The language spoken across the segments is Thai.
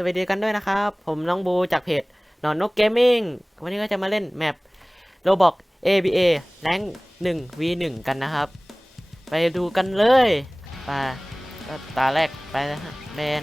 สวัสดีกันด้วยนะครับ ผมน้องบูจากเพจหนอนนกเกมมิ่งวันนี้ก็จะมาเล่นแมปโรบอก ABA แรง1 v 1กันนะครับ ไปดูกันเลยไปตาแรกไปแบน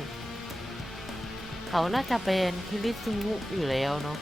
เขาน่าจะเป็นคิริซุงุอยู่แล้วเนาะ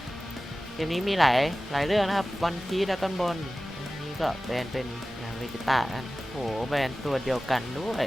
เกมนี้มีหลายหลายเรื่องนะครับวันพีดแล้วกันบนนี้ก็แบนเป็นอย่างเวกิต้ากันโหแบนตัวเดียวกันด้วย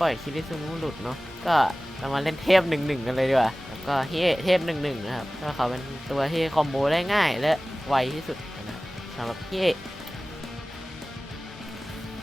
ปล่อยคิริซุงุหลุดเนาะก็เรามาเล่นเทพหนึ่งหนึ่งกันเลยดีกว่าแล้วก็เฮเทพหนึ่งหนึ่งนะครับก็เขาเป็นตัวที่คอมโบได้ง่ายและไวที่สุดนะครับสำหรับเฮ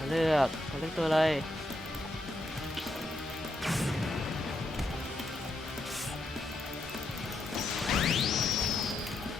เลือกเลือกตัวเลย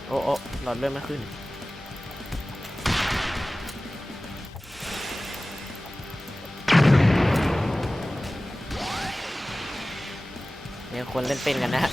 โอ้โอ้หลอดเลือดไม่ขึ้น ควรเล่นเป็นกันนะฮะ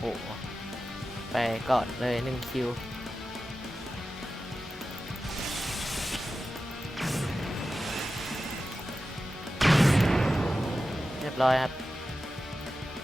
โอ้โหไปก่อนเลยหนึ่งคิวเรียบร้อยครับ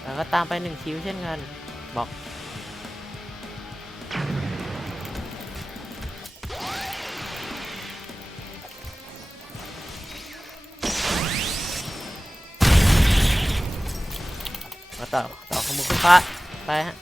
แล้วก็ตามไปหนึ่งคิวเช่นกัน บอก มาต่อต่อขมุกขึ้นฟ้าไปฮะ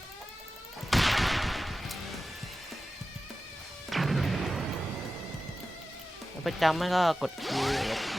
ประจำไม่ก็กดคิว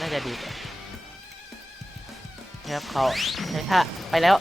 น่าจะดีกว่านะครับเขาใช้ท่าไปแล้ว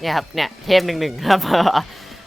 เนี่ยครับ เนี่ยเทพหนึ่งหนึ่งครับ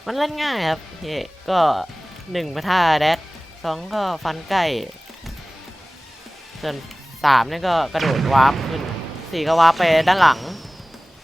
มันเล่นง่ายครับเฮ้ก็หนึ่งมาท่าแดดสองก็ฟันใกล้ ส่วนสามนี่ก็กระโดดวาร์ปขึ้น สี่ก็วาร์ปไปด้านหลัง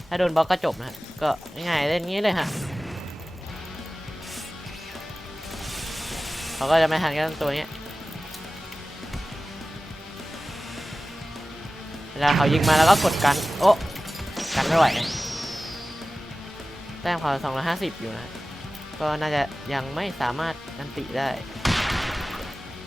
ถ้าโดนบล็อกก็จบนะก็ง่ายๆเล่นงี้เลยฮะเขาก็จะไม่ทันกันตัวนี้ยเวลาเขายิงมาแล้วก็กดกัน โอ้กันไม่ไหวแต้มเขา250 อยู่นะ ก็น่าจะยังไม่สามารถนันติได้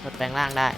กดแปลงร่างได้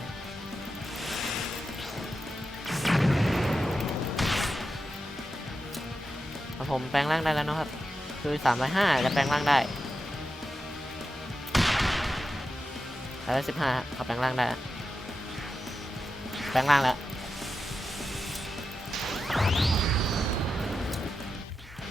ผมแปลงร่างได้แล้วเนาะครับ คือ305จะแปลงร่างได้แล้วสิบห้าเขาแปลงร่างได้ แปลงร่างแล้ว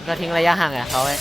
ก็ทิ้งระยะห่างกับเขาไว้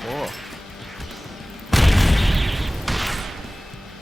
โอ้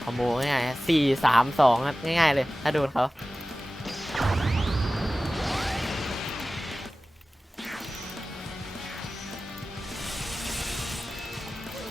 คอมโบง่ายๆสี่สามสองครับง่ายๆเลย ถ้าโดนเขา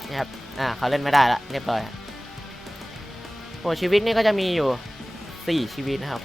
นี่ครับ อ่าเขาเล่นไม่ได้ละเรียบร้อยโอ้ชีวิตนี่ก็จะมีอยู่สี่ชีวิตนะครับ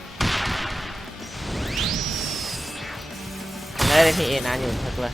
ไม่ได้เล่นทีเอนานอยู่สักตัว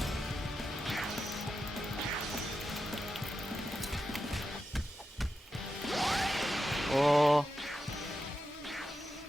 โอ้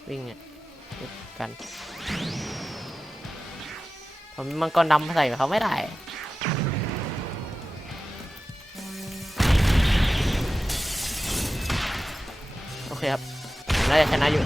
วิ่งเนี่ยกัน ผมมังกรดำใส่เขาไม่ได้ เคครับน่าจะชนะอยู่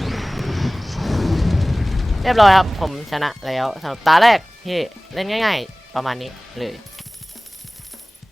เรียบร้อยครับ ผมชนะแล้วสำหรับตาแรกที่เล่นง่าย ๆ ประมาณนี้เลย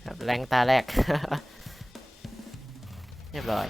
ครับแรงตาแรก เรียบร้อย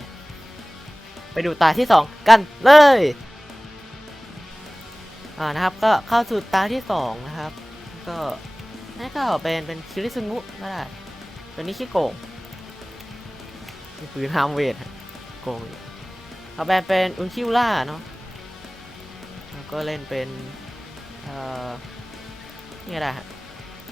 ไปดูตาที่สองกันเลยอ่านะครับ ก็เข้าสู่ตาที่สองนะครับ ก็นี่ก็เป็นเป็นคิริซึงุก็ได้ตัวนี้ขี้โกงมีปืนฮามเวทโกง เอาแบนเป็นอุนคิวล่าเนาะแล้วก็เล่นเป็นเอ่อนี่ก็ได้ฮะ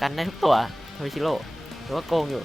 กันได้ทุกตัวโทชิโร่หรือว่าโกงอยู่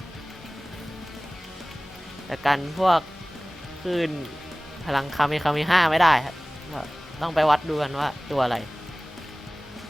แต่กันพวกคลื่นพลังคาเมคาเมห้าไม่ได้ครับต้องไปวัดดูกันว่าตัวอะไร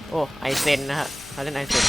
โอ้ไอเซนนะฮะเขาเล่นไอเซน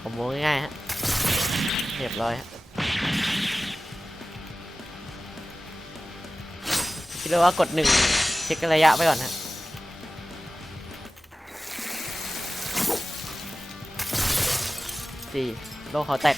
ผมโมง่ายๆฮะเรียบร้อยฮะ คิดเลยว่ากดหนึ่งเช็คระยะไปก่อนฮะสี่โลเขาแตก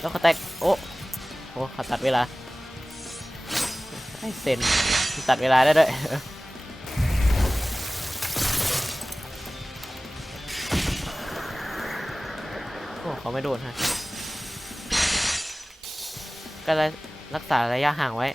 โลเขาแตกโอ้โหเขาตัดเวลาให้เซนตัดเวลาได้ด้วยโอ้เขาไม่โดนฮะก็เลยรักษาระยะห่างไว้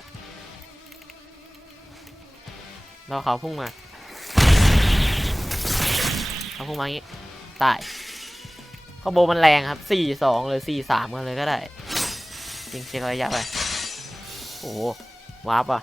รอเขาพุ่งมาเขาพุ่งมาอย่างนี้ตายเขาโบมันแรงครับสี่สองหรือสี่สามกันเลยก็ได้จริงเช็คระยะไปโอ้โหวาร์ปอะ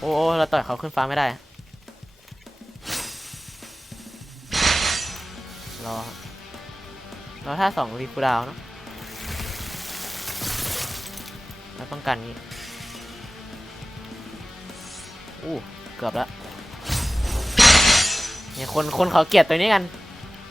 โอ้เราต่อยเขาขึ้นฟ้าไม่ได้ เรอท่าสองรีคูดาวเนอะแล้วป้องกันนี้อู้เกือบแล้วเนี่ยคนคนเขาเกลียดตัวนี้กัน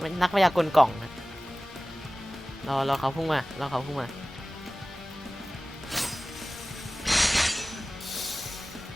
นนักพยากลกล่องนะรอรอเขาพุ่งมารอเขาพุ่งมา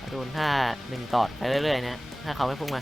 โดนท่าหนึ่งตอดไปเรื่อยๆนะถ้าเขาไม่พุ่งมา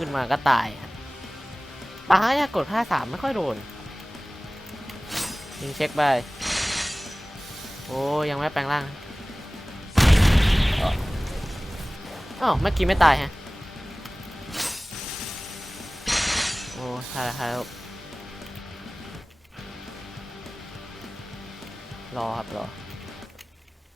ขึ้นมาก็ตายครับป้ายากกดท่าสามไม่ค่อยโดนยิงเช็คไป โอ้ยังไม่แปลงร่างอ้าวเมื่อกี้ไม่ตายฮะ โอ้ตายแล้วตายแล้วรอครับรอ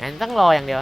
งั้นต้องรออย่างเดียว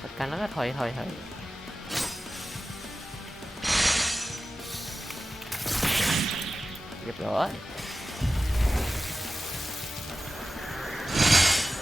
จัดการแล้วก็ถอยถอยถอย รียบร้อย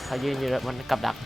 เขายืนอยู่บนกับดัก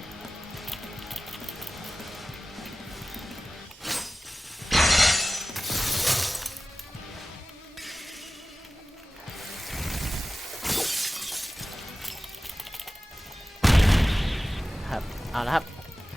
ครับเอาละครับ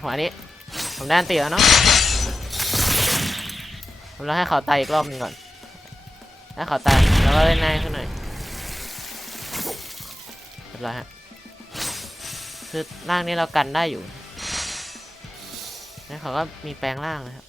หัวนี้ผมได้อันตีแล้วเนาะผมแล้วให้เขาตายอีกรอบนึงก่อน ให้เขาตายแล้วก็เล่นนายขึ้นหน่อยเรียบร้อยฮะคือร่างนี้เรากันได้อยู่แล้วเขาก็มีแปลงร่างนะครับ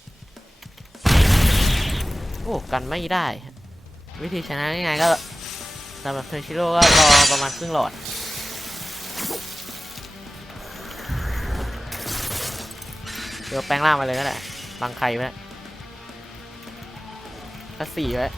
โอ้กันไม่ได้วิธีชนะง่ายๆก็สำหรับเทอร์ชิโร่ก็รอประมาณครึ่งหลอดเดี๋ยวแปลงร่างมาเลยก็ได้บังใครไว้ก็สี่ไว้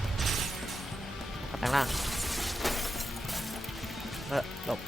แปลงร่าง เออหลบ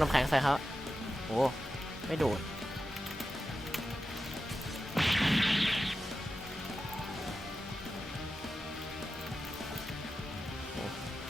น้ำแข็งใส่เขาโอ้ไม่โดด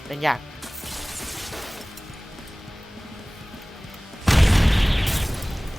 เล่นยาก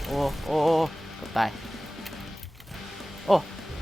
โอ้โอ้โอ้เกตาย โอ้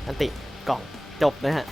อันติ กล่อง จบเลยฮะ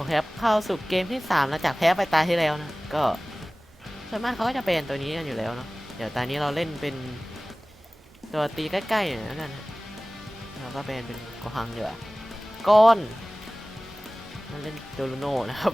อเคครับเข้าสู่เกมที่3แล้วจากแพ้ไปตาที่แล้วนะ ก็ส่วนมากเขาก็จะเป็นตัวนี้กันอยู่แล้วเนาะเดี๋ยวตอนนี้เราเล่นเป็นตัวตีใกล้ๆหน่อยแล้วกันเราก็เป็นเป็นกอหังเดี๋ยวาก้อนมันเล่นโจโลโน่นะครับ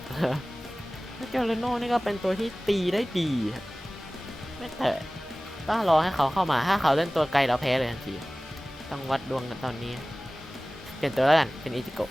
โจโลโน่นี่ก็เป็นตัวที่ตีได้ดีไม่แต่ต้องรอให้เขาเข้ามาถ้าเขาเล่นตัวไกลเราแพ้เลยทันทีต้องวัดดวงกันตอนนี้ เปลี่ยนตัวแล้วกันเป็นอิจิโกะ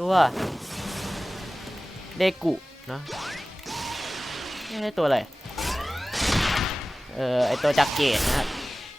ตัว เดกุเนาะนี่ได้ตัวอะไร เออไอตัวจักรเกตนะครับ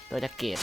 ตัวจักรเกต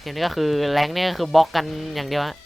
เกมนี้ก็คือแรงเนี่ยก็คือบล็อกกันอย่างเดียวฮะ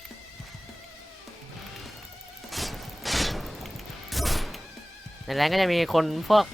ในแรงก็จะมีคนพวก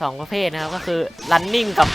สองประเภทนะครับ ก็คือ running กับ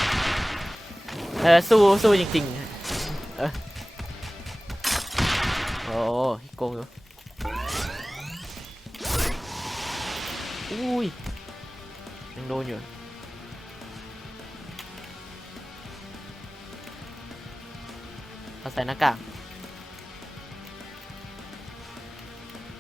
เออสู้สู้จริงๆฮะเออโอ้โหโกงอยู่ อุ้ยยังโดนอยู่เราใส่หน้ากาก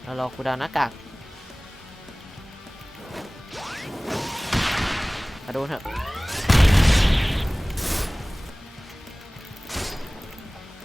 เรารอคูดาวน์หน้ากากมาโดนเถอะ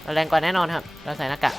เราแรงกว่าแน่นอนครับ เราใส่หน้ากาก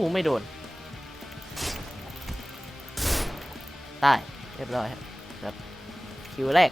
หูไม่โดนตายเรียบร้อยครับแบบคิวแรก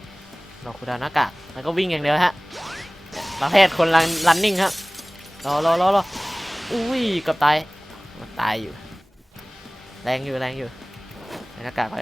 นอกคูดาวหน้ากากแล้วก็วิ่งอย่างเดียวฮะประเภทคนรันรันนิ่งครับรอรอรอรออุ้ยกับตายมันตายอยู่ แรงอยู่แรงอยู่ใส่หน้ากากไป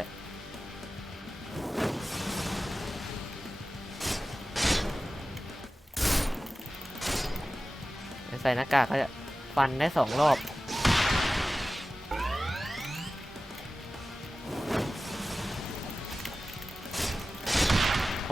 ใส่หน้ากากเขาจะฟันได้สองรอบ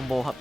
มโบครับ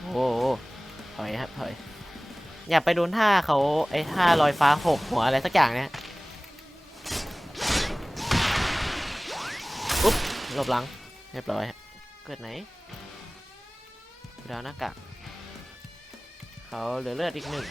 โอ้โหถอยครับถอยอย่าไปโดนท่าเขาไอ้ท่าลอยฟ้าหกหัวอะไรสักอย่างเนี่ยอุ๊บหลบหลังเรียบร้อยเกิดไหนดาวหน้ากากเขาเหลือเลือดอีกหนึ่ง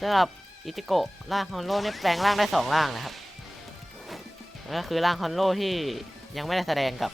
สำหรับ อิติโกะร่างฮอนโลเนี่ยแปลงร่างได้สองร่างนะครับก็คือร่างฮอนโลที่ยังไม่ได้แสดงกับ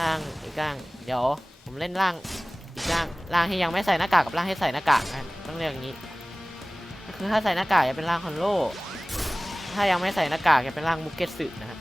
ร่างอีกร่างเดี๋ยวผมเล่นร่างอีกร่างร่างที่ยังไม่ใส่หน้ากากกับร่างที่ใส่หน้ากากนะต้องเรียกอย่างนี้ก็คือถ้าใส่หน้ากากจะเป็นร่างฮอนโลถ้ายังไม่ใส่หน้ากากจะเป็นร่างมุกเก็ตสึนะครับ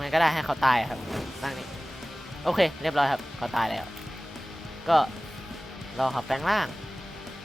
ไงก็ได้ให้เขาตายครับตั้งนี้โอเค เรียบร้อยครับ เขาตายแล้ว ก็รอเขาแปลงร่าง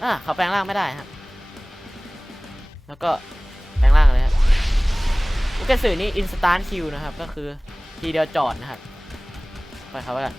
อะเขาแปลงร่างไม่ได้ครับ แล้วก็แปลงร่างเลยครับอุกเกสึนี่อินส a านคิวนะครับ ก็คือทีเดียวจอดนะครับไปเขาไปกัน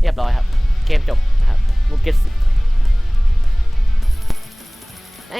เรียบร้อยครับ เกมจบนะครับมูเกส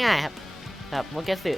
ง่ายๆครับแบบมูเกสึ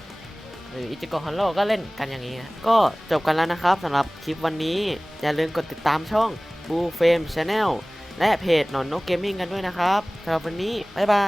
หรืออิจิโกฮอนโรก็เล่นกันอย่างนี้นะก็จบกันแล้วนะครับสำหรับคลิปวันนี้ อย่าลืมกดติดตามช่อง Blue Frame Channel และเพจหนอนนกเกมมิ่งกันด้วยนะครับสำหรับวันนี้ บ๊ายบา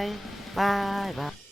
ย บายบาย